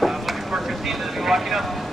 I'm looking for Christina to be walking up.